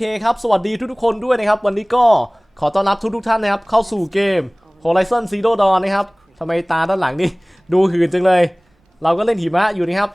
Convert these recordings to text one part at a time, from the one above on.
โอเคครับ สวัสดีทุกๆคนด้วยนะครับ วันนี้ก็ขอต้อนรับทุกๆท่านนะครับ เข้าสู่เกม Horizon Zero Dawn นะครับทำไมตาด้านหลังนี่ ดูหืนจังเลย เราก็เล่นหิมะอยู่นะครับ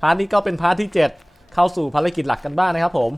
พาร์ทนี้ก็เป็นพาร์ทที่ 7 เข้าสู่ภารกิจหลักกันบ้างนะครับผม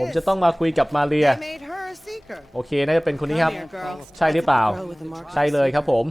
ผมจะต้องมาคุยกับมาเรีย โอเค น่าจะเป็นคนนี้ครับ ใช่หรือเปล่า ใช่เลยครับผม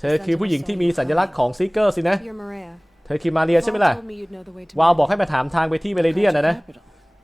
เธอคือผู้หญิงที่มีสัญลักษณ์ของซิกเกอร์สินะ เธอคือมาเรียใช่ไหมล่ะ วาวบอกให้มาถามทางไปที่เมเรเดียนนะนะ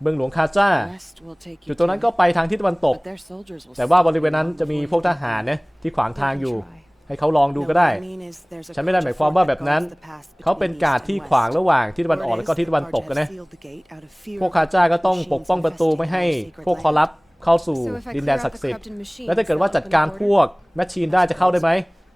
เมืองหลวงคาจ้า Rest will take you จุดตรงนั้น to- ก็ไปทางทิศตะวันตก But their soldiers will แต่ว่า stop บริเวณนั้นจะมีพวกทหารนะที่ขวางทางอยู่ Try. ให้เขาลองดูก็ได้ No, what I mean is there's a ฉันไม่ได้หมายความว่าแบบนั้น creature fort that guards the pass เขาเป็น between การ์ด east ที่ and ขวาง west. ระหว่างทิศตะวันออก Word แล้วก็ is ทิศตะวัน the ตกกันนะ guards have sealed the gate out of fear พวกคาจ้าก็ต้องปกป้องประตูไม่ให้พวกคอรัปเข้าสู่ So if I ดิน clear แดน out ศัก the ดิ์สิทธิ์ corrupted machines, แล้วถ้าเกิดว่า that'll จัด open การ the พ border? วกแมชชีนได้จะเข้าได้ไหม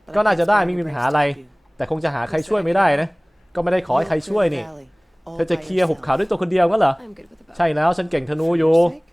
But ก็น่าจะได้ I guess ไม่มี whatever ปัญหา breaks อะไร the do. แต่คงจะหาใครช่วยไม่ได้นะ ก็ไม่ได้ขอให้ใครช่วยนี่ All เธอจะ by เคลียร์หุบ yourself. เขาด้วยตัวคนเดียวงั้นเหรอ I'm good with the bow. ใช่แล้วฉันเก่งธนูอยู่ For your sake?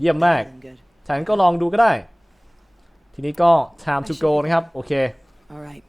เยี่ยมมาก Then good. ฉันก็ลองดูก็ได้ ทีนี้ก็ time to go นะครับ โอเค All right.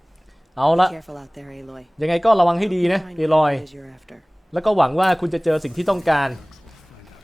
เอาละ Be careful out there, Aloy. ยังไงก็ระวังให้ดีนะ Find เอลอย what it is you're after. แล้วก็หวังว่าคุณจะเจอสิ่งที่ต้องการ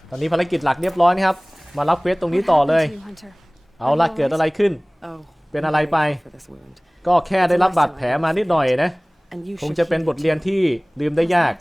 ตอนนี้ภารกิจหลักเรียบร้อยนะครับ มารับเควสตรงนี้ What ต่อ happened เลย to you, Hunter? เอาละเกิดอะไรขึ้น Oh, เป็น I'm อะไร very ไป sorry for this wound. ก็แค่ได้รับบาดแผลมานิดหน่อยนะ And you คง should จะเป็น keep บทเรียนที่ลืมได้ยาก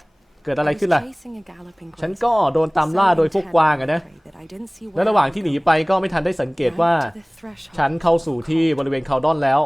เกิดอะไร I was ขึ้นล่ะ chasing a galloping ฉัน closer. ก็โดนตามล่าโดยพวกกวางอะนะ Prey that I didn't see และ where ระหว่าง I ที่ was หนี going. ไปก็ไม่ทันได้สังเกตว่า Right to the threshold. ฉันเข้าสู่ที่บริเวณคาวดอนแล้ว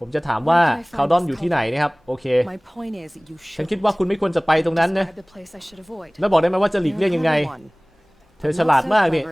ผมจะถามว่าคาวดอนอยู่ที่ไหนนะครับ โอเค My point is, you ฉัน should คิดว่าคุณไม่ควรจะไปตรงนั้นนะ describe the place I should avoid. แล้วบอกได้ไหมว่าจะหลีกเลี่ยงยังไง เธอฉลาดมากนี่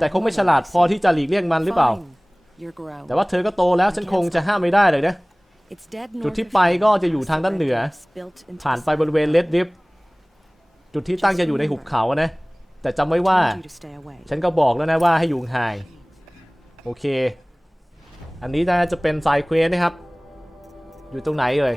แต่คงไม่ฉลาดพอที่จะหลีกเลี่ยงมันหรือเปล่า แต่ว่าเธอก็โตแล้วฉันคงจะห้ามไม่ได้เลยนะ จุดที่ไปก็จะอยู่ทางด้านเหนือ ผ่านไปบริเวณเลดดิฟจุดที่ตั้งจะอยู่ในหุบเขาอะนะ แต่จำไว้ว่า ฉันก็บอกแล้วนะว่าให้อยู่ห่างโอเค อันนี้น่าจะเป็นไซเควสนะครับ อยู่ตรงไหนเอ่ย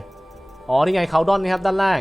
อ๋อนี่ไงเขาดอนนะครับด้านล่าง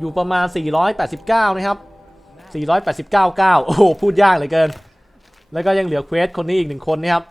อยู่ประมาณ 489 นะครับ 489 9 โอ้โหพูดยากเหลือเกิน แล้วก็ยังเหลือเควสคนนี้อีกหนึ่งคนนะครับ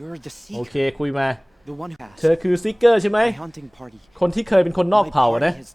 You're the โอ seeker, เคคุยมา the one who passed. เธอคือซิกเกอร์ใช่ไหม My hunting party. คนที่เคยเป็นคนนอก My เผ่าอะ party นะ has-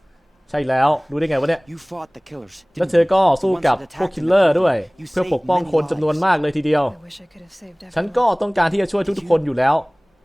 ใช่แล้ว รู้ได้ไงวะเนี่ย You fought the killers. แล้ว didn't เธอ you? ก็สู้กับ The ones that พวก attacked คิล in เลอ the ร์ด้วย You เพื่อ saved ปกป้อง many คนจำนวน lives. มากเลยทีเดียว I wish I could have saved ฉัน everyone. ก็ต้องการที่จะช่วยทุกๆคนอยู่แล้ว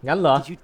งั้นเหรอ Did you,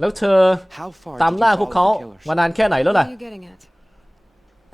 แล้วเธอ how far ตาม did ล่า you พวก follow เขา the killers? มานานแค่ไหนแล้ว What ล่ะ are you getting at?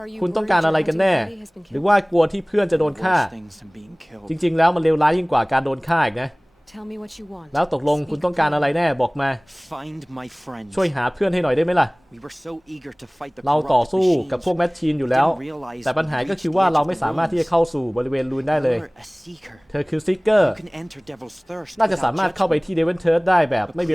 Are you คุณต้อง worried การ your อะไรกัน hunting แน่ party has been หรือ killed? ว่ากลัวที่เพื่อนจะโดน The ฆ่า worst things than being killed. จริง ๆ แล้วมันเลวร้ายยิ่งกว่าการโดนฆ่าอีกนะ Tell me what you want. แล้วตกลงคุณต้องการอะไรแน่บอกมา Find my friends. ช่วยหาเพื่อนให้หน่อยได้ไหมล่ะ We were so eager to fight the เราต่อ corrupt สู้กับ machines. พวกแมชชีนอยู่แล้ว Didn't realize แต่ปัญหา we ก็ reached คือ the ว่า edge เรา of ไม่ the สามารถที่จะ ruins. เข้าสู่บริเวณรูนได้เลย You're a seeker. เธอคือซิกเกอร์ You can enter Devil's Thirst น่าจะ without สามารถเข้าไป judgment. ที่เดวินเทิร์ดได้แบบไม่มี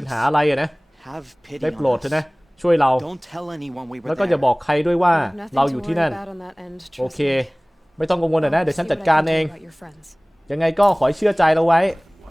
ปัญหาอะไรอะนะ Have pity ได้ on โปรดเถ us. อะนะ ช่วยเรา Don't tell anyone we were แล้วก็อย่า there. บอกใครด้วยว่า You have nothing เรา to อยู่ worry ที่นั่น about on that end, โอ trust เค me. ไม่ต้องกังวลนะ เดี๋ยวฉัน See จัด what I การ can do เอง about your friends. ยังไงก็ขอให้เชื่อใจเราไว้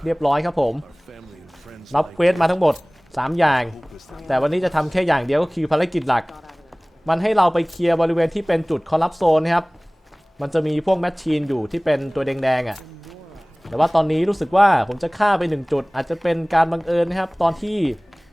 เรียบร้อยครับผม รับเควสมาทั้งหมด 3 อย่าง แต่วันนี้จะทำแค่อย่างเดียวก็คือภารกิจหลัก มันให้เราไปเคลียร์บริเวณที่เป็นจุดคอร์รัปโซนนะครับ มันจะมีพวกแมชชีนอยู่ที่เป็นตัวแดงๆอะ่ะ แต่ว่าตอนนี้รู้สึกว่าผมจะฆ่าไปหนึ่งจุด อาจจะเป็นการบังเอิญนะครับ ตอนที่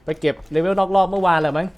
ไปเก็บเลเวลนอกรอบเมื่อวานแหละมั้ง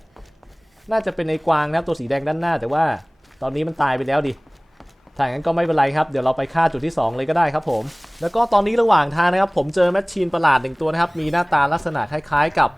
น่าจะเป็นในกวางนะครับตัวสีแดงด้านหน้า แต่ว่าตอนนี้มันตายไปแล้วดิถ้าอย่างนั้นก็ไม่เป็นไรครับ เดี๋ยวเราไปฆ่าจุดที่ 2 เลยก็ได้ครับผม แล้วก็ตอนนี้ระหว่างทางนะครับ ผมเจอแมชชีนประหลาดหนึ่งตัวนะครับ มีหน้าตาลักษณะคล้ายๆ กับ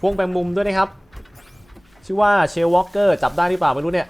พวงแมงมุมด้วยนะครับ ชื่อว่าเชลวอลเกอร์จับได้หรือเปล่าไม่รู้เนี่ย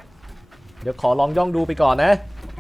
เดี๋ยวขอลองย่องดูไปก่อนนะ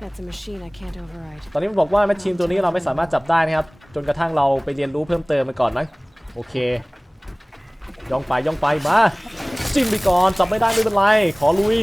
That's a machine I can't override. ตอนนี้มันบอกว่าแมชชีนตัวนี้เราไม่สามารถจับได้นะครับ จนกระทั่งเราไปเรียนรู้เพิ่มเติมมาก่อนมั้งโอเค ย่องไปย่องไปมาจิ้มไปก่อนจับไม่ได้ไม่เป็นไร ขอลุย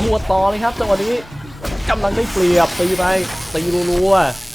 หัวดต่อเลยครับจังหวะนี้กำลังได้เปรียบตีไปตีรัวๆ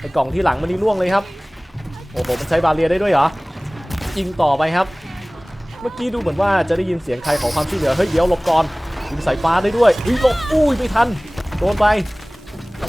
ไอ้กล่องที่หลังมันนี่ล่วงเลยครับ โอ้โห มันใช้บาเรียได้ด้วยเหรอ ยิงต่อไปครับ เมื่อกี้ดูเหมือนว่าจะได้ยินเสียงใครขอความช่วยเหลือ เฮ้ยเดี๋ยวหลบก่อนยิงสายฟ้าได้ด้วย อุ้ยหลบอุ้ยไม่ทัน โดนไป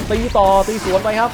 ตีต่อตีสวนไปครับ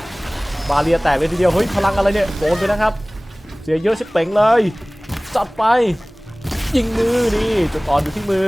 บาเรียแตกเลยทีเดียว เฮ้ยพลังอะไรเนี่ย โดนไปนะครับ เสียเยอะชิบเป่งเลย จัดไป ยิงมือนี่ จุดอ่อนอยู่ที่มือ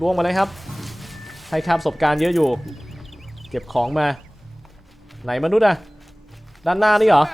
ล่วงมาเลยครับ ให้ค่าประสบการณ์เยอะอยู่ เก็บของมา ไหนมนุษย์อะ ด้านหน้านี่เหรอ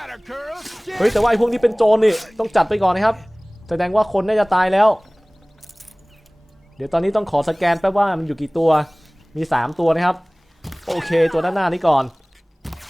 เฮ้ยแต่ว่าไอ้พวกนี้เป็นโจรนี่ต้องจัดไปก่อนนะครับ แสดงว่าคนน่าจะตายแล้ว เดี๋ยวตอนนี้ต้องขอสแกนแป๊บว่ามันอยู่กี่ตัว มี 3 ตัวนะครับ โอเคตัวด้านหน้านี้ก่อน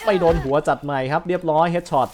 ไม่โดนหัวจัดใหม่ครับ เรียบร้อยเฮดช็อต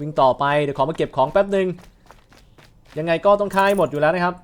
วิ่งต่อไปเดี๋ยวขอมาเก็บของแป๊บหนึ่งยังไงก็ต้องคายหมดอยู่แล้วนะครับ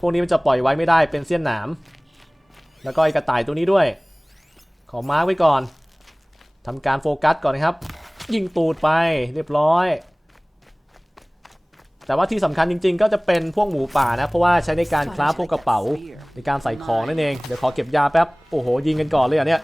พวกนี้มันจะปล่อยไว้ไม่ได้เป็นเสี้ยนหนาม แล้วก็ไอกระต่ายตัวนี้ด้วย ขอมาร์กไว้ก่อน ทำการโฟกัสก่อนนะครับ ยิงตูดไปเรียบร้อย แต่ว่าที่สำคัญจริงๆ ก็จะเป็นพวกหมูป่านะ เพราะว่าใช้ในการคราฟพวกกระเป๋าในการใส่ของนั่นเอง เดี๋ยวขอเก็บยาแป๊บ โอ้โห ยิงกันก่อนเลยอะเนี่ย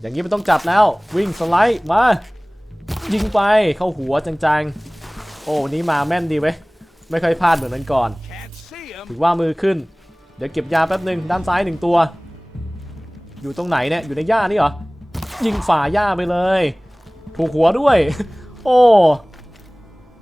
อย่างนี้มันต้องจับแล้ว วิ่งสไลด์มา ยิงไปเข้าหัวจังๆ โอ้วันนี้มาแม่นดีเว้ย ไม่ค่อยพลาดเหมือนนั้นก่อน ถือว่ามือขึ้น เดี๋ยวเก็บยาแป๊บหนึ่งด้านซ้ายหนึ่งตัว อยู่ตรงไหนเนี่ย อยู่ในหญ้านี่เหรอ ยิงฝ่าหญ้าไปเลย ถูกหัวด้วย โอ้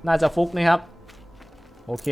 น่าจะฟุกนะครับ โอเค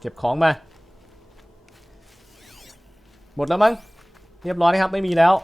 เก็บของมา หมดแล้วมั้ง เรียบร้อยนะครับ ไม่มีแล้ว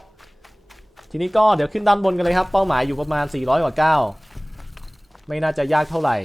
ทีนี้ก็เดี๋ยวขึ้นด้านบนกันเลยครับ เป้าหมายอยู่ประมาณ 400กว่าก้าไม่น่าจะยากเท่าไหร่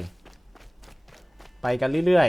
ไปกันเรื่อย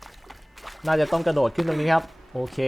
ๆ น่าจะต้องกระโดดขึ้นตรงนี้ครับ โอเค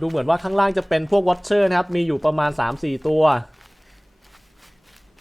ดูเหมือนว่าข้างล่างจะเป็นพวกวอตเชอร์นะครับ มีอยู่ประมาณ 3-4 ตัว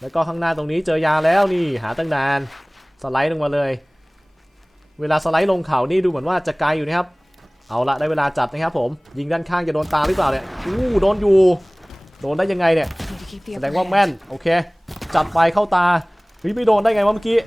แล้วก็ข้างหน้าตรงนี้เจอยาแล้วนี่หาตั้งนาน สไลด์ลงมาเลย เวลาสไลด์ลงเขานี่ดูเหมือนว่าจะไกลอยู่นะครับ เอาละได้เวลาจัดนะครับผม ยิงด้านข้างจะโดนตาหรือเปล่าเนี่ยอู้โดนอยู่ โดนได้ยังไงเนี่ยแสดงว่าแม่นโอเค จัดไปเข้าตาเฮ้ยไม่โดนได้ไงวะเมื่อกี้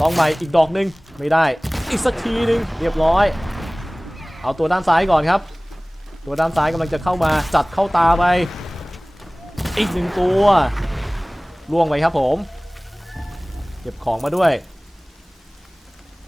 ลองใหม่อีกดอกหนึงไม่ได้ อีกสักทีหนึงเรียบร้อย เอาตัวด้านซ้ายก่อนครับ ตัวด้านซ้ายกำลังจะเข้ามาจัดเข้าตาไปอีกหนึ่งตัวล่วงไปครับผม เก็บของมาด้วย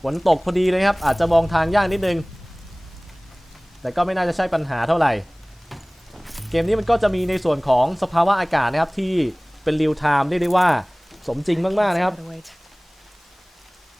ฝนตกพอดีเลยครับ อาจจะมองทางยากนิดนึง แต่ก็ไม่น่าจะใช่ปัญหาเท่าไหร่ เกมนี้มันก็จะมีในส่วนของสภาวะอากาศนะครับที่เป็นเรียลไทม์เรียกได้ว่าสมจริงมาก ๆ นะครับ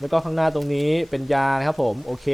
แล้วก็ข้างหน้าตรงนี้เป็นยานะครับผม โอเค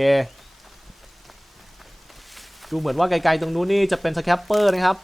ดูเหมือนว่าไกลๆตรงนู้นนี่จะเป็นสแคปเปอร์นะครับ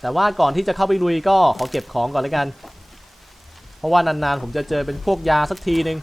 แต่ว่าก่อนที่จะเข้าไปลุยก็ขอเก็บของก่อนแล้วกัน เพราะว่านานๆผมจะเจอเป็นพวกยาสักทีหนึ่ง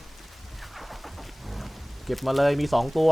เก็บมาเลยมี 2 ตัว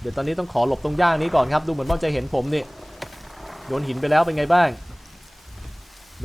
เดี๋ยวตอนนี้ต้องขอหลบตรงย่างนี้ก่อนครับ ดูเหมือนว่าจะเห็นผมนี่โยนหินไปแล้วเป็นไงบ้าง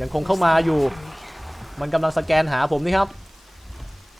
ยังคงเข้ามาอยู่ มันกำลังสแกนหาผมนี่ครับ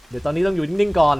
เดี๋ยวตอนนี้ต้องอยู่นิ่งๆก่อน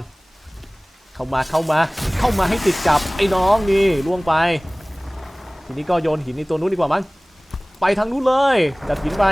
เข้ามาเข้ามา เข้ามาให้ติดกับไอ้น้องนี่ล่วงไป ทีนี้ก็โยนหินในตัวนู้นดีกว่ามั้งไปทางนู้นเลยจัดหินไป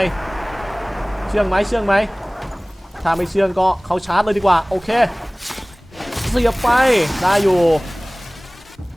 เชื่องไหมเชื่องไหมถ้าไม่เชื่องก็เขาชาร์จเลยดีกว่า โอเค เสียบไปได้อยู่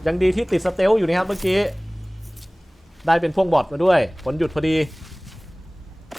ยังดีที่ติดสเตลอยู่นะครับเมื่อกี้ได้เป็นพ่วกบอทมาด้วยฝนหยุดพอดี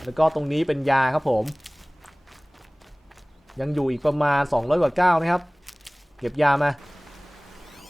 แล้วก็ตรงนี้เป็นยาครับผม ยังอยู่อีกประมาณ 200กว่าก้านะครับ เก็บยามา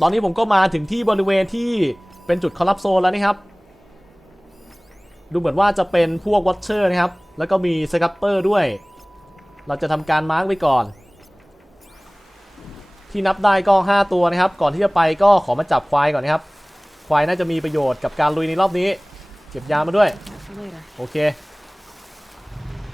ตอนนี้ผมก็มาถึงที่บริเวณที่เป็นจุดคอลลัปโซนแล้วนะครับ ดูเหมือนว่าจะเป็นพวกวอตเชอร์นะครับ แล้วก็มีสกัปเปอร์ด้วย เราจะทำการมาร์กไว้ก่อน ที่นับได้ก็ 5 ตัวนะครับ ก่อนที่จะไปก็ขอมาจับควายก่อนนะครับ ควายน่าจะมีประโยชน์กับการลุยในรอบนี้ เก็บยามาด้วย For later. โอเค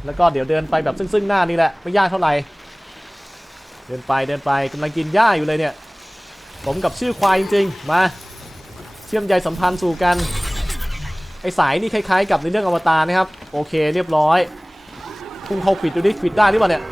แล้วก็เดี๋ยวเดินไปแบบซึ่งๆหน้านี่แหละ ไม่ยากเท่าไหร่ เดินไปเดินไปกำลังกินหญ้าอยู่เลยเนี่ย ผมกับชื่อควายจริงๆ มา เชื่อมใยสัมพันธ์สู่กัน ไอสายนี่คล้ายๆ กับในเรื่องอวตารนะครับ โอเคเรียบร้อย พุ่งเข้าขวิดดูดิขวิดได้หรือเปล่าเนี่ย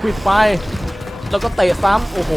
ขวิดไป แล้วก็เตะซ้ำโอ้โห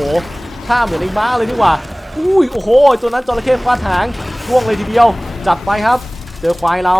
ท่าเหมือนไอ้ม้าเลยนี่หว่า อุ้ยโอ้โหตัวนั้นจระเข้ฟาดหางร่วงเลยทีเดียว จัดไปครับ เจอควายเรา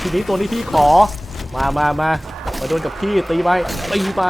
ทีนี้ตัวนี้พี่ขอ มามามามาโดนกับพี่ตีไปตีไป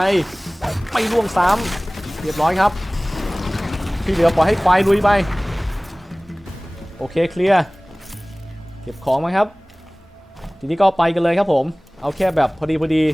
ไม่ล่วงซ้ำ เรียบร้อยครับ ที่เหลือปล่อยให้ควายลุยไป โอเคเคลียร์ เก็บของมาครับ ทีนี้ก็ไปกันเลยครับผม เอาแค่แบบพอดีพอดี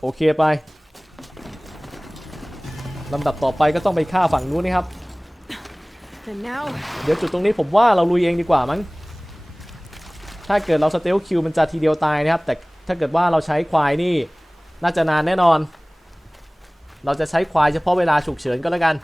โอเคไปลำดับต่อไปก็ต้องไปฆ่าฝั่งนู้นนะครับ And now, เดี๋ยวจุดตรงนี้ผมว่าเราลุยเองดีกว่ามั้ง ถ้าเกิดเราสเตลคิวมันจะทีเดียวตายนะครับ แต่ถ้าเกิดว่าเราใช้ควายนี่ น่าจะนานแน่นอน เราจะใช้ควายเฉพาะเวลาฉุกเฉินก็แล้วกัน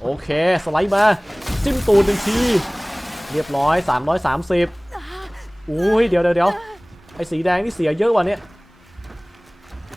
โอเค สไลด์มา จิ้มตูดหนึ่งที เรียบร้อย 330 อุ้ย เดี๋ยวเดี๋ยวเดี๋ยวไอ้สีแดงนี่เสียเยอะกว่านี้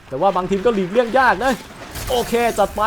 แต่ว่าบางทีมก็หลีกเลี่ยงยากนะ โอเค จัดไป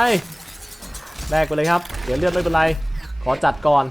แลกไปเลยครับเดี๋ยวเลือดไม่เป็นไร ขอจัดก่อน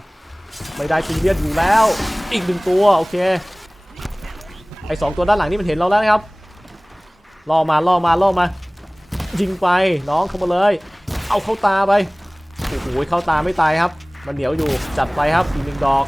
ไม่ได้ตีเลียดอยู่แล้ว อีกหนึ่งตัว โอเค ไอสองตัวด้านหลังนี่มันเห็นเราแล้วนะครับล่อมาล่อมาล่อมา ยิงไปน้องเข้ามาเลย เอาเข้าตาไปโอ้โหเข้าตาไม่ตายครับ มันเหนียวอยู่จัดไปครับอีกหนึ่งดอก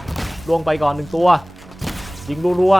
ล่วงไปก่อนหนึ่งตัว ยิงรัว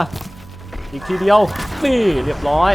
ๆอีกทีเดียวนี่เรียบร้อย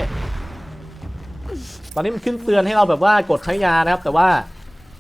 ตอนนี้มันขึ้นเตือนให้เราแบบว่ากดใช้ยานะครับ แต่ว่า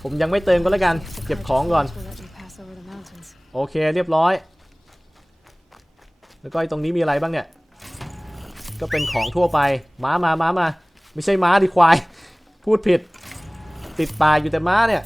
ผมยังไม่เติมก็แล้วกันเก็บของก่อน โอเคเรียบร้อย แล้วก็ไอตรงนี้มีอะไรบ้างเนี่ย ก็เป็นของทั่วไปม้ามาม้ามา ไม่ใช่ม้าดิควาย พูดผิด ติดปากอยู่แต่ม้าเนี่ย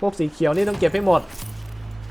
พวกสีเขียวนี่ต้องเก็บให้หมด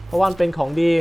เพราะว่ามันเป็นของดี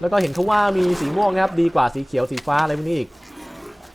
แล้วก็เห็นเขาว่ามีสีม่วงนะครับ ดีกว่าสีเขียวสีฟ้าอะไรพวกนี้อีก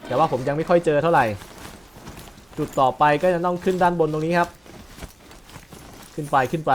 แต่ว่าผมยังไม่ค่อยเจอเท่าไหร่ จุดต่อไปก็จะต้องขึ้นด้านบนตรงนี้ครับ ขึ้นไปขึ้นไป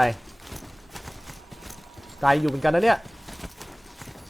ไกลอยู่เหมือนกันนะเนี่ย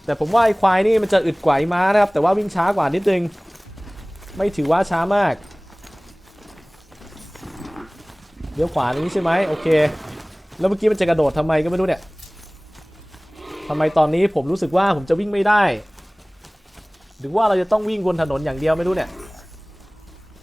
แต่ผมว่าไอ้ควายนี่มันจะอึดกว่าไอ้ม้านะครับ แต่ว่าวิ่งช้ากว่านิดนึง ไม่ถือว่าช้ามาก เลี้ยวขวานี้ใช่ไหมโอเค แล้วเมื่อกี้มันจะกระโดดทำไมก็ไม่รู้เนี่ยทำไมตอนนี้ผมรู้สึกว่าผมจะวิ่งไม่ได้ หรือว่าเราจะต้องวิ่งบนถนนอย่างเดียวไม่รู้เนี่ย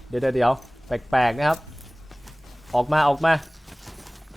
เดี๋ยวเดี๋ยวแปลกๆนะครับ ออกมาออกมา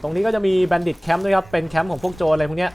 ตรงนี้ก็จะมีแบนดิตแคมป์ด้วยครับ เป็นแคมป์ของพวกโจรอะไรพวกเนี้ย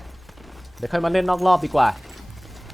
เดี๋ยวค่อยมาเล่นนอกรอบดีกว่า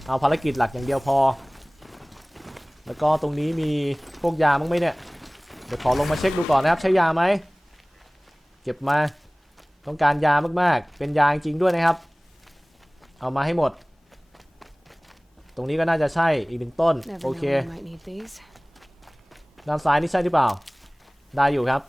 เอาภารกิจหลักอย่างเดียวพอ แล้วก็ตรงนี้มีพวกยามั้งไหมเนี่ย เดี๋ยวขอลงมาเช็คดูก่อนนะครับ ใช้ยาไหม ก็บมา ต้องการยามากๆ เป็นยาจริงๆด้วยนะครับ เอามาให้หมด ตรงนี้ก็น่าจะใช่อีกหนึ่งต้น Never โอ know เค when I might need these. ด้านซ้ายนี่ใช่หรือเปล่า ได้อยู่ครับ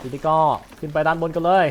ทีนี้ก็ขึ้นไปด้านบนกันเลย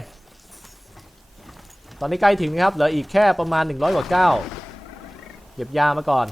ตอนนี้ใกล้ถึงนะครับ เหลืออีกแค่ประมาณ 100กว่าก้าวเก็บยามาก่อน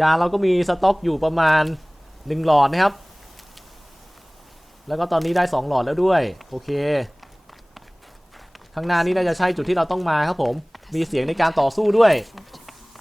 ยาเราก็มีสต็อกอยู่ประมาณ 1 หลอดนะครับ แล้วก็ตอนนี้ได้ 2 หลอดแล้วด้วย โอเค ข้างหน้านี้น่าจะใช่จุดที่เราต้องมาครับผม มีเสียงในการต่อสู้ด้วย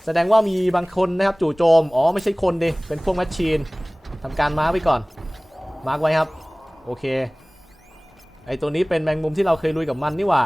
แสดงว่ามีบางคนนะครับจู่โจม อ๋อไม่ใช่คนดิ เป็นพวกแมชชีนทำการมาร์กไว้ก่อน มาร์กไว้ครับ โอเค ไอตัวนี้เป็นแมงมุมที่เราเคยลุยกับมันนี่หว่า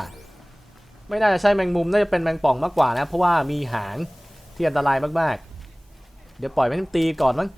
ไม่น่าจะใช่แมงมุม น่าจะเป็นแมงป่องมากกว่านะ เพราะว่ามีหางที่อันตรายมากๆ เดี๋ยวปล่อยให้มันตีก่อนมั้ง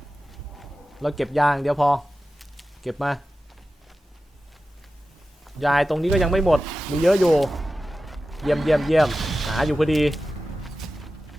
เราเก็บยางเดี๋ยวพอ เก็บมา ยายตรงนี้ก็ยังไม่หมด มีเยอะอยู่ เยี่ยมเยี่ยมเยี่ยมหาอยู่พอดี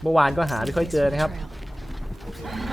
เมื่อวานก็หาไม่ค่อยเจอนะครับ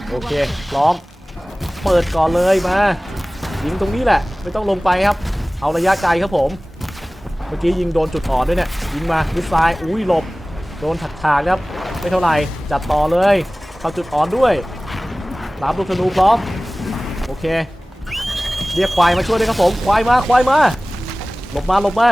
โอเค พร้อม เปิดก่อนเลยมา ยิงตรงนี้แหละ ไม่ต้องลงไปครับ เอาระยะไกลครับผม เมื่อกี้ยิงโดนจุดอ่อนด้วยเนี่ย ยิงมามิสไซล์อุ้ยหลบ โดนถักถากครับ ไม่เท่าไหร่ จัดต่อเลย เข้าจุดอ่อนด้วยรับลูกธนูพร้อม โอเค เรียกควายมาช่วยด้วยครับผม ควายมา ควายมา หลบมาหลบมา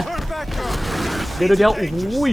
เดี๋ยวเดี๋ยวโอ้ย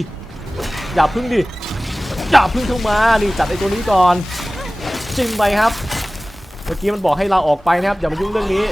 อย่าพึ่งดิอย่าพึ่งเข้ามานี่จัดไอ้ตัวนี้ก่อนจิ้มไปครับ เมื่อกี้มันบอกให้เราออกไปนะครับอย่ามายุ่งเรื่องนี้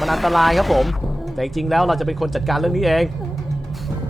มันอันตรายครับผม แต่จริงแล้วเราจะเป็นคนจัดการเรื่องนี้เอง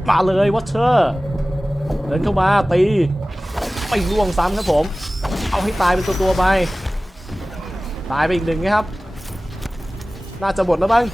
มาเลยวัชเชอร์เดินเข้ามาตีไปล่วงซ้ำครับผม เอาให้ตายเป็นตัวตัวๆไปตายไปอีกหนึ่งนะครับ น่าจะหมดแล้วบ้าง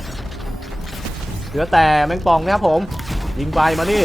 เหลือแต่แมงป่องนะครับผม ยิงไปมานี่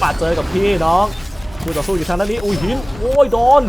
ปาดเจอกับพี่น้องคู่ต่อสู้อยู่ทางด้านนี้อุ้ยหินโอ้ยโดน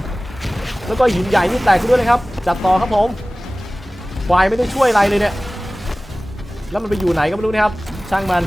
แล้วก็หินใหญ่ที่แตกขึ้นด้วยนะครับ จัดต่อครับผมควายไม่ได้ช่วยอะไรเลยเนี่ย แล้วมันไปอยู่ไหนก็ไม่รู้นะครับ ช่างมัน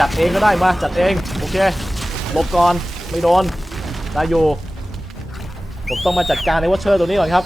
จัดเองก็ได้มาจัดเองโอเคหลบก่อนไม่โดนได้อยู่ผมต้องมาจัดการในวอชเชอร์ตัวนี้ก่อนครับ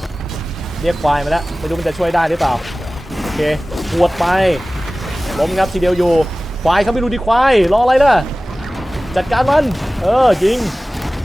เรียกควายมาแล้วไม่รู้มันจะช่วยได้หรือเปล่าโอเคหวดไป ล้มครับทีเดียวอยู่ ควายเขาไม่รู้ดีควาย รออะไรล่ะ จัดการมัน เออยิง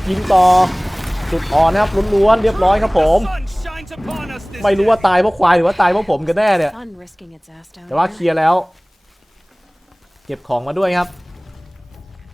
ยิงต่อ จุดอ่อนนะครับล้วนๆเรียบร้อยครับผม ไม่รู้ว่าตายเพราะควายหรือว่าตายเพราะผมกันแน่เนี่ย Fun risking its ass down แต่ว่า there. เคลียร์แล้ว เก็บของมาด้วยครับ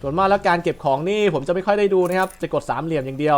ส่วนมากแล้วการเก็บของนี่ผมจะไม่ค่อยได้ดูนะครับ จะกดสามเหลี่ยมอย่างเดียว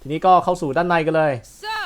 ทีนี้ก็เข้าสู่ด้านในกันเลย So,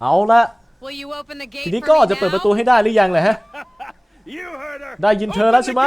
เอาละ will you open the gate ทีนี้ for ก็ me จะเปิด now? ประตูให้ได้หรือยังเลยฮะ You heard her. ได้ยินเธอแล้วใช่ไหม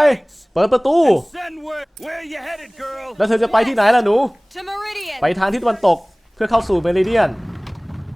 เปิดประตู Send word. Where you headed, girl? แล้วเธอจะไปที่ไหนล่ะหนู To Meridian. ไปทางทิศตะวันตกเพื่อเข้าสู่เมริเดียน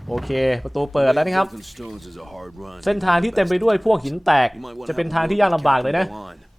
โอเค ประตูเปิดแล้วนะครับ เส้นทางที่เต็มไปด้วยพวกหินแตก จะเป็นทางที่ยากลำบากเลยนะ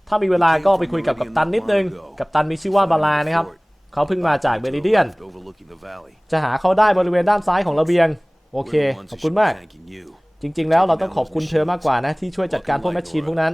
ถ้ามีเวลาก็ไปคุยกับกัปตันนิดนึง กัปตันมีชื่อว่าบาลานะครับ เขาเพิ่งมาจากเบริเดียน Overlooking the valley. จะหาเขาได้บริเวณด้านซ้ายของระเบียง โอเค We're the ones ขอบ who คุณ should be มาก thanking you. จริง ๆ แล้วเราต้องขอบคุณเธอมากกว่านะที่ช่วยจัดการพวกแมชชีนพวกนั้น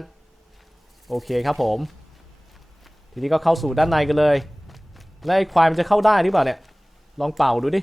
โอเคครับผม ทีนี้ก็เข้าสู่ด้านในกันเลย แล้วไอ้ควายมันจะเข้าได้หรือเปล่าเนี่ย ลองเป่าดูดิ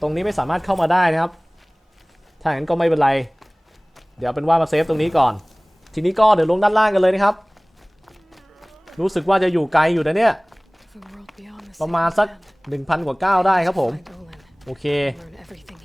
ตรงนี้ไม่สามารถเข้ามาได้นะครับ ถ้าอย่างนั้นก็ไม่เป็นไร เดี๋ยวเป็นว่ามาเซฟตรงนี้ก่อน ทีนี้ก็เดี๋ยวลงด้านล่างกันเลยนะครับ รู้สึกว่าจะอยู่ไกลอยู่นะเนี่ย ประมาณสัก 1,000 กว่าก้าวได้ครับผม โอเค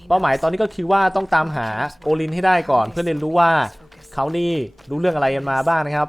เป้าหมายตอนนี้ก็คือว่าต้องตามหาโอลินให้ได้ก่อน เพื่อเรียนรู้ว่าเขานี่รู้เรื่องอะไรกันมาบ้างนะครับ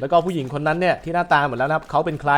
แล้วก็ผู้หญิงคนนั้นเนี่ยที่หน้าตาเหมือนแล้วนะครับเขาเป็นใคร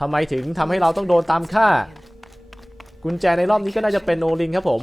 ทำไมถึงทำให้เราต้องโดนตามฆ่า กุญแจในรอบนี้ก็น่าจะเป็นโอลินครับผม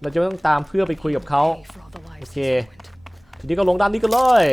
เราจะต้องตามเพื่อไปคุยกับเขา Pay for all the lives Okay. he's ruined. ทีนี้ก็ลงด้านนี้กันเลย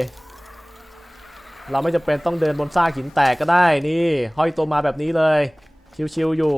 เราไม่จำเป็นต้องเดินบนซากหินแตกก็ได้นี่ ห้อยตัวมาแบบนี้เลยชิวๆอยู่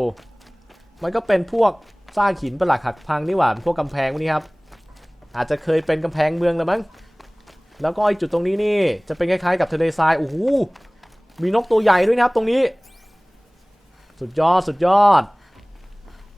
มันก็เป็นพวกซากหินประหลักหักพังนี่หว่าพวกกำแพงพวกนี้ครับอาจจะเคยเป็นกำแพงเมืองแล้วมั้ง แล้วก็ไอจุดตรงนี้นี่จะเป็นคล้ายๆกับทะเลทรายโอ้โหมีนกตัวใหญ่ด้วยนะครับตรงนี้ สุดยอดสุดยอด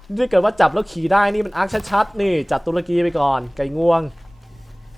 นี่ถ้าเกิดว่าจับแล้วขี่ได้นี่มันอาร์คชัดๆนี่จัดตุรกีไปก่อน ไก่งวง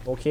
โอเค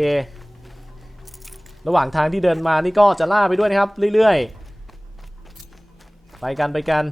ระหว่างทางที่เดินมานี่ก็จะล่าไปด้วยนะครับ เรื่อยๆ ไปกันไปกัน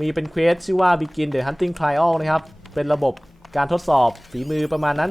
มีเป็นเควสชื่อว่า Begin the Hunting Trial นะครับ เป็นระบบการทดสอบฝีมือประมาณนั้น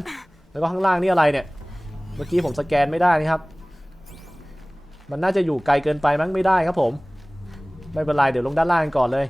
แล้วก็ข้างล่างนี่อะไรเนี่ย มื่อกี้ผมสแกนไม่ได้นะครับ มันน่าจะอยู่ไกลเกินไปมั้งไม่ได้ครับผม ไม่เป็นไรเดี๋ยวลงด้านล่างกันก่อนเลย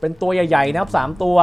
เป็นตัวใหญ่ๆนะครับ3ตัว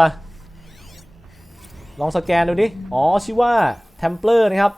ลองสแกนดูดิ อ๋อชื่อว่า Templar นะครับ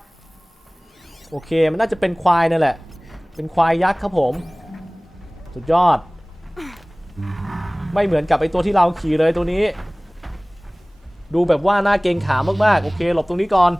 โอเคมันน่าจะเป็นควายนั่นแหละ เป็นควายยักษ์ครับผม สุดยอด ไม่เหมือนกับไอตัวที่เราขี่เลยตัวนี้ดูแบบว่าหน้าเกงขามมากๆ โอเค หลบตรงนี้ก่อน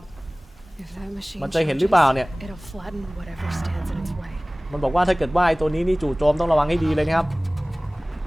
มันจะเห็นหรือเปล่าเนี่ย changes, It'll flatten whatever stands in its way. มันบอกว่าถ้าเกิดว่าไอตัวนี้นี่จู่โจมต้องระวังให้ดีเลยนะครับ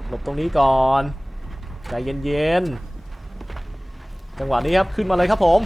หลบตรงนี้ก่อน ใจเย็นๆ จังหวะนี้ครับขึ้นมาเลยครับผม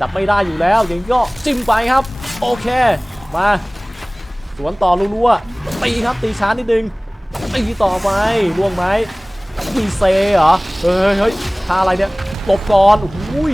จับไม่ได้อยู่แล้ว อย่างนี้ก็จิ้มไปครับ โอเค มา สวนต่อรัวๆ ตีครับตีช้านิดนึง ตีต่อไปล่วงไหมมีเซเหรอ เฮ้ยเฮ้ยท่าอะไรเนี่ยหลบก่อนโอ้ย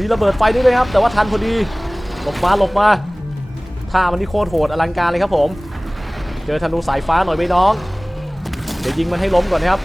มีระเบิดไฟด้วยเลยครับ แต่ว่าทันพอดีหลบมาหลบมาท่ามันนี่โคตรโหดอลังการเลยครับผม เจอธนูสายฟ้าหน่อยไหมน้อง เดี๋ยวยิงมันให้ล้มก่อนนะครับ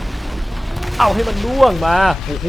เอาให้มันล่วงมาโอ้โห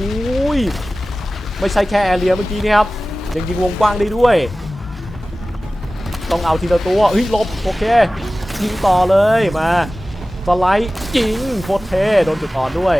ยไม่ใช่แค่แอเรียเมื่อกี้นี่ครับยังยิงวงกว้างได้ด้วย ต้องเอาทีละตัวเฮ้ยลบโอเคยิงต่อเลยมาสไลด์ยิงโคตรเท่โดนจุดอ่อนด้วย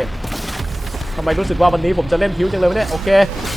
ทำไมรู้สึกว่าวันนี้ผมจะเล่นผิวจังเลยวะเนี่ยโอเค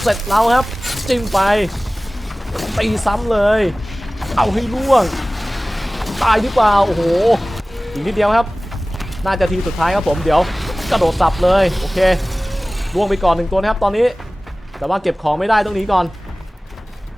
เสร็จแล้วครับ จิ้มไปตีซ้ำเลย เอาให้ล่วง ตายหรือเปล่า โอ้โห อีกนิดเดียวครับ น่าจะทีสุดท้ายครับผม เดี๋ยวกระโดดสับเลย โอเค ล่วงไปก่อนหนึ่งตัวนะครับ ตอนนี้ แต่ว่าเก็บของไม่ได้ต้องหนีก่อน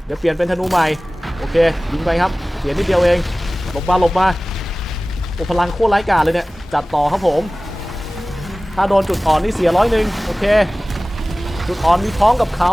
เดี๋ยวเปลี่ยนเป็นธนูใหม่ โอเค ยิงไปครับ เสียนิดเดียวเอง หลบมาหลบมาโอ้พลังโคตรไร้กาเลยเนี่ย จัดต่อครับผม ถ้าโดนจุดอ่อนนี่เสียร้อยหนึ่งโอเค จุดอ่อนมีพ้องกับเขา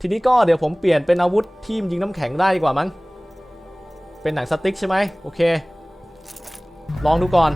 ทีนี้ก็เดี๋ยวผมเปลี่ยนเป็นอาวุธที่ยิงน้ำแข็งได้ดีกว่ามั้ง เป็นหนังสติ๊กใช่ไหมโอเค ลองดูก่อน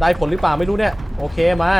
ได้ผลหรือเปล่าไม่รู้เนี่ย โอเคมา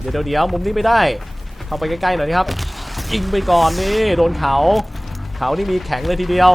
เดี๋ยวเดี๋ยวเดี๋ยวมุมนี้ไม่ได้ เข้าไปใกล้ๆหน่อยนะครับยิงไปก่อนนี่โดนเขาเขานี่มีแข็งเลยทีเดียว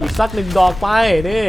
อีกสักหนึ่งดอกไปนี่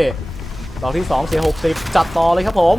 ดอกที่ 2 เสีย 60 จัดต่อเลยครับผม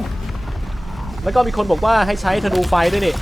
แล้วก็มีคนบอกว่าให้ใช้ธนูไฟด้วยนี่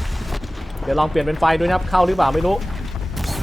เดี๋ยวลองเปลี่ยนเป็นไฟด้วยนะครับ เข้าหรือเปล่าไม่รู้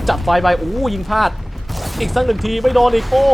จับไฟไปอู้ยิงพลาด อีกสักหนึ่งทีไม่โดนอีกโอ้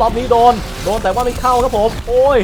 รอบนี้โดน โดนแต่ว่าไม่เข้าครับผม โอ้ย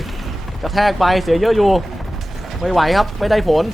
กระแทกไปเสียเยอะอยู่ ไม่ไหวครับไม่ได้ผล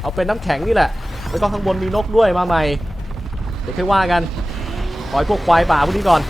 เอาเป็นน้ำแข็งนี่แหละ แล้วก็ข้างบนมีนกด้วยมาใหม่ เดี๋ยวค่อยว่ากันปล่อยพวกควายป่าพวกนี้ก่อน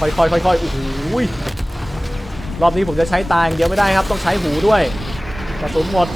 ค่อยๆค่อยๆโอ้โหยรอบนี้ผมจะใช้ตาอย่างเดียวไม่ได้ครับ ต้องใช้หูด้วยกระสุนหมด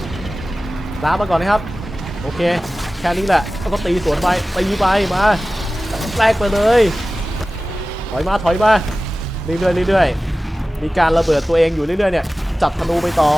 ล้ามาก่อนนะครับ โอเค แค่นี้แหละแล้วก็ตีสวนไปตีไปมาแรกไปเลย ถอยมาถอยมาเรื่อยๆเรื่อยๆมีการระเบิดตัวเองอยู่เรื่อยๆเนี่ยจับธนูไปต่อ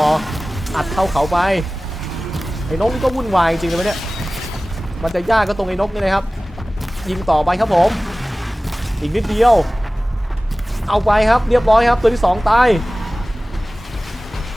อัดเข้าเขาไปไอ้นกนี่ก็วุ่นวายจริงเลยเนี่ยมันจะยากก็ตรงไอ้นกนี่เลยครับ ยิงต่อไปครับผม อีกนิดเดียว เอาไปครับเรียบร้อยครับ ตัวที่สองตาย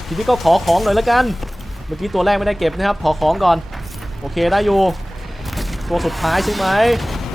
ทีนี้ก็ขอของหน่อยละกัน เมื่อกี้ตัวแรกไม่ได้เก็บนะครับ ขอของก่อน โอเคได้อยู่ ตัวสุดท้ายใช่ไหม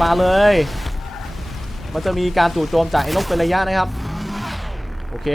มาเลย มันจะมีการจู่โจมจากไอ้นกเป็นระยะนะครับ โอเค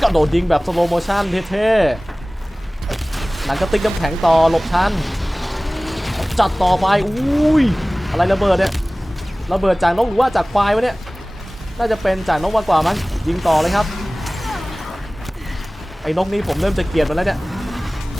กระโดดยิงแบบสโลโมชั่นเท่ๆ หลังก็ติ๊กน้ำแข็งต่อหลบทันจัดต่อไป อุ้ย อะไรระเบิดเนี่ย ระเบิดจากนกหรือว่าจากควายวะเนี่ย น่าจะเป็นจากนกมากกว่ามั้งยิงต่อเลยครับ ไอ้นกนี้ผมเริ่มจะเกลียดมันแล้วเนี่ย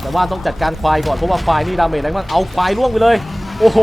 แต่ว่าต้องจัดการควายก่อนเพราะว่าควายนี่ดาเมจแรงมากเอาควายล่วงไปเลย โอ้โห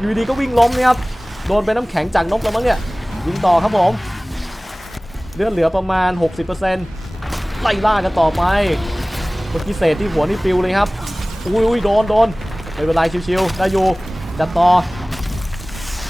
อยู่ดีก็วิ่งล้มนี่ยครับโดนเป็นน้ำแข็งจากนกแล้วมั้งเนี่ยยิงต่อครับผมเลือดเหลือประมาณ 60%ไล่ล่ากันต่อไปเมื่อกี้เศษที่หัวนี่ปิวเลยครับอุ้ยอุยโดนโดนไม่เป็นไรชิวๆได้อยู่จัดต่อ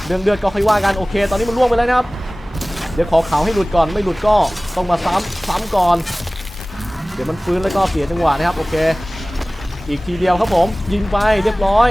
เรื่องเลือดก็ค่อยว่ากันโอเค ตอนนี้มันล่วงไปแล้วนะครับ เดี๋ยวขอขาวให้หลุดก่อนไม่หลุดก็ต้องมาซ้ำซ้ำก่อน เดี๋ยวมันฟื้นแล้วก็เสียจังหวะนะครับโอเค อีกทีเดียวครับผมยิงไปเรียบร้อย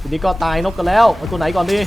ทีนี้ก็ตายนกกันแล้วเอาตัวไหนก่อนดี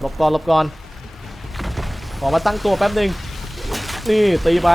หลบก่อนหลบก่อนขอมาตั้งตัวแป๊บหนึ่งนี่ตีไป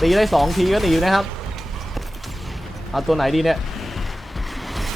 ตีได้สองทีก็หนีนะครับเอาตัวไหนดีเนี่ย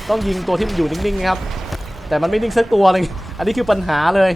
ต้องยิงตัวที่มันอยู่นิ่งๆนะครับ แต่มันไม่นิ่งสักตัวเลยอันนี้คือปัญหาเลย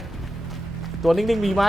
ตัวนิ่งๆมีไหม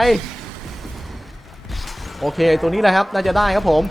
โอเค ตัวนี้แหละครับน่าจะได้ครับผม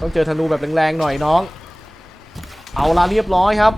ต้องเจอธนูแบบแรงๆหน่อยน้อง เอาละเรียบร้อยครับ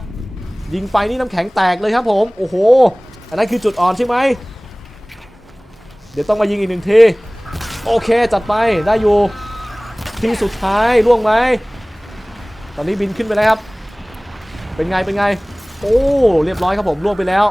ยิงไปนี่น้ำแข็งแตกเลยครับผม โอ้โห อันนั้นคือจุดอ่อนใช่ไหม เดี๋ยวต้องมายิงอีกหนึ่งที โอเคจัดไปได้อยู่ ทีสุดท้ายล่วงไหม ตอนนี้บินขึ้นไปแล้วครับ เป็นไงเป็นไง โอ้เรียบร้อยครับผมล่วงไปแล้ว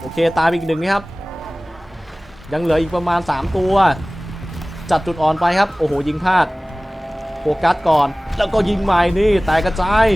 โอเคตามอีกหนึ่งนะครับ ยังเหลืออีกประมาณ 3 ตัว จัดจุดอ่อนไปครับ โอ้โหยิงพลาด โฟกัสก่อน แล้วก็ยิงใหม่นี่แตกกระจาย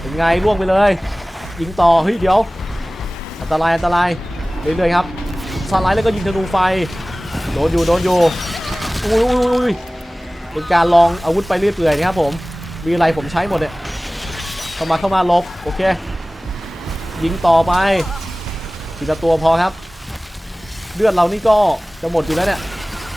เป็นไงล่วงไปเลย ยิงต่อเฮ้ยเดี๋ยว อันตรายอันตรายเรื่อยๆครับสไลด์แล้วก็ยิงธนูไฟโดนอยู่โดนอยู่อุ้ยอุ้ยอุ้ยเป็นการลองอาวุธไปเรื่อยเปื่อยนะครับผมมีอะไรผมใช้หมดเนี่ยเข้ามาเข้ามาลบโอเค ยิงต่อไปทีละตัวพอครับ เลือดเรานี่ก็จะหมดอยู่แล้วเนี่ย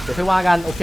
เดี๋ยวค่อยว่ากันโอเค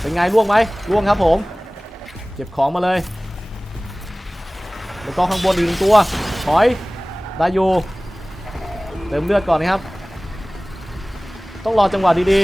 เป็นไงล่วงไหมล่วงครับผม ก็บของมาเลย แล้วก็ข้างบนอีกหนึ่งตัว ถอย ได้อยู่เติมเลือดก่อนนะครับ ต้องรอจังหวะดี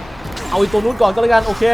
ๆ เอาอีกตัวนู้นก่อนก็แล้วกันโอเค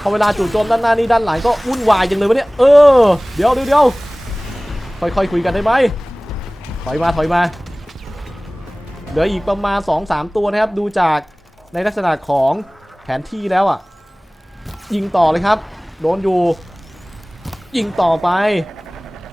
พอเวลาจู่โจมด้านหน้านี่ด้านหลังก็วุ่นวายจังเลยวะเนี่ย เออเดี๋ยวเดี๋ยวเดี๋ยวค่อยๆคุยกันได้ไหมถอยมาถอยมา เหลืออีกประมาณ 2-3 ตัวนะครับ ดูจากในลักษณะของแผนที่แล้วอะ ยิงต่อเลยครับ โดนอยู่ ยิงต่อไป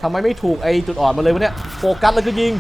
ทำไมไม่ถูกไอจุดอ่อนมาเลยวะเนี่ยโฟกัสแล้วก็ยิง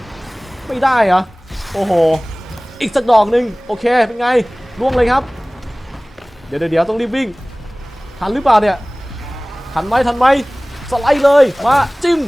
ไม่ได้เหรอโอ้โห อีกสักดอกหนึ่งโอเค เป็นไงล่วงเลยครับ เดี๋ยวเดี๋ยวต้องรีบวิ่ง ทันหรือเปล่าเนี่ย ทันไหมทันไหมสไลด์เลย มาจิ้ม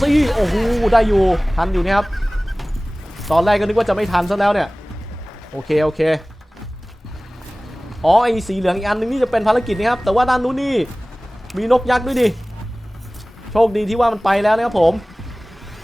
ซีโอ้โห ได้อยู่ ทันอยู่นะครับ ตอนแรกก็นึกว่าจะไม่ทันซะแล้วเนี่ย โอเค โอเค อ๋อ ไอ้สีเหลืองอีกอันนึงนี่จะเป็นภารกิจนะครับ แต่ว่าด้านนู้นนี่ มีนกยักษ์ด้วยดิ โชคดีที่ว่ามันไปแล้วนะครับผม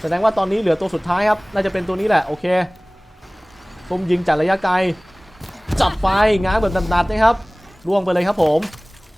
แสดงว่าตอนนี้เหลือตัวสุดท้ายครับ น่าจะเป็นตัวนี้แหละ โอเคตุ่มยิงจากระยะไกล จับไปง้างแบบดัดๆนะครับล่วงไปเลยครับผม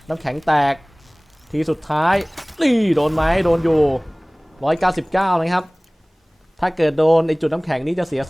น้ำแข็งแตก ทีสุดท้าย นี่โดนไหมโดนอยู่ 199 นะครับ ถ้าเกิดโดนไอจุดน้ำแข็งนี้จะเสีย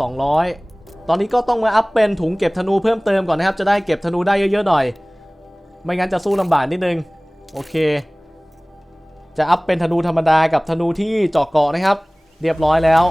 200 ตอนนี้ก็ต้องมาอัพเป็นถุงเก็บธนูเพิ่มเติมก่อนนะครับ จะได้เก็บธนูได้เยอะๆหน่อย ไม่งั้นจะสู้ลำบากนิดนึง โอเค จะอัพเป็นธนูธรรมดากับธนูที่เจาะเกาะนะครับ เรียบร้อยแล้ว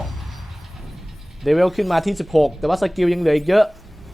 เดเวลขึ้นมาที่ 16 แต่ว่าสกิลยังเหลืออีกเยอะ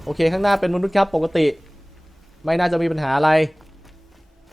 โอเค ข้างหน้าเป็นมนุษย์ครับปกติ ไม่น่าจะมีปัญหาอะไร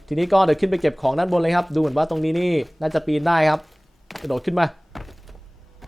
ทีนี้ก็เดี๋ยวขึ้นไปเก็บของด้านบนเลยครับ ดูเหมือนว่าตรงนี้นี่น่าจะปีนได้ครับ กระโดดขึ้นมา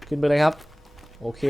ขึ้นไปเลยครับ โอเค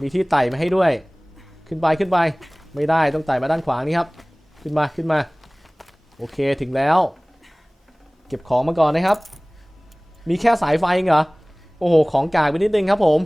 มีที่ไต่มาให้ด้วย ขึ้นไปขึ้นไป ไม่ได้ต้องไต่มาด้านขวานี่ครับ ขึ้นมาขึ้นมา โอเคถึงแล้ว เก็บของมาก่อนนะครับ มีแค่สายไฟเหรอ โอ้โห ของกากไปนิดนึงครับผม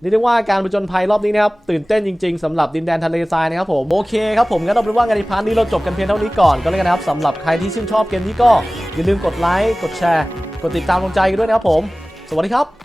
เรียกได้ว่าการผจญภัยรอบนี้นะครับตื่นเต้นจริงๆสำหรับดินแดนทะเลทรายนะครับผมโอเคครับผมงั้นเราเป็นว่ากันในพาร์ทนี้เราจบกันเพียงเท่านี้ก่อนก็แล้วกันนะครับสำหรับใครที่ชื่นชอบเกมนี้ก็อย่าลืมกดไลค์กดแชร์ กดติดตามลงใจกันด้วยนะครับผม สวัสดีครับ